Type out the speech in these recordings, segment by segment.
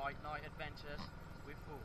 Light Night Adventures with Paul.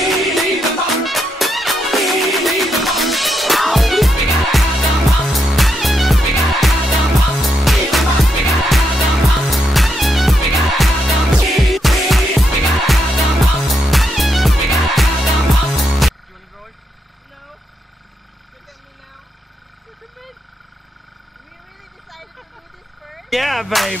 Yeah, baby.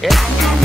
yeah.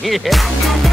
yeah.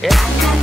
Yeah.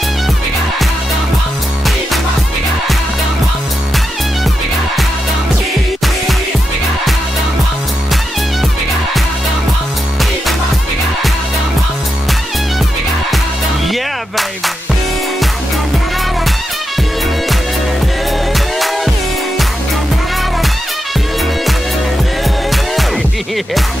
Yeah.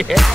yeah.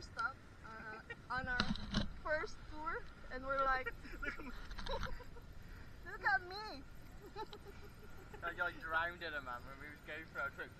first stop uh, on our first tour, and we're like, look at me. I got drowned in a man, when we was going for our trip.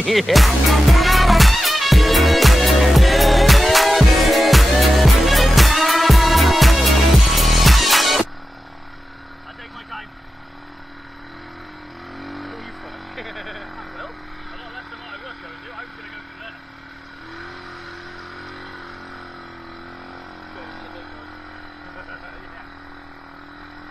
yeah.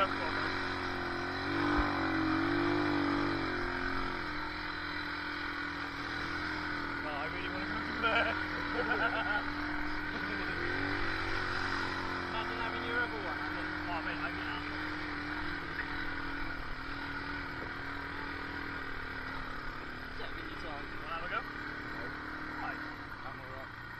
That's all.